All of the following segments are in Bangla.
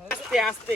আস্তে আস্তে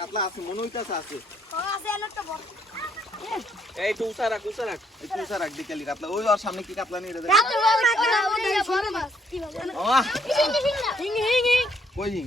কাতলা আছে মনে হইতাছে আছে এই তো উষা রাখ উষা রাখ এই তুই স্যার একদিকে কালি কাতলা ওই ওর সামনে কি কাতলা নিয়ে কই হিং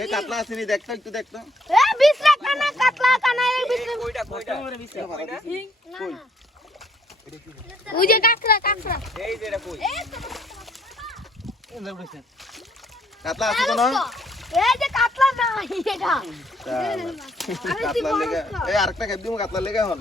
এই কাতলা আছে দেখতো একটু দেখতো। কয়টা কয়টা তোমার বিছে কই? ওই যে কাকড়া কাকড়া এই যে এটা কই? কাতলা আছে কোনো? এই যে কাতলা না এটা। কাতলা লেগে এই আরেকটা খেপ দিমু কাতলা লেগে হন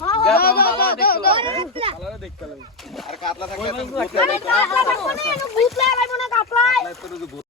ভালো দেখতে লাগে আর কাতলা থাকলে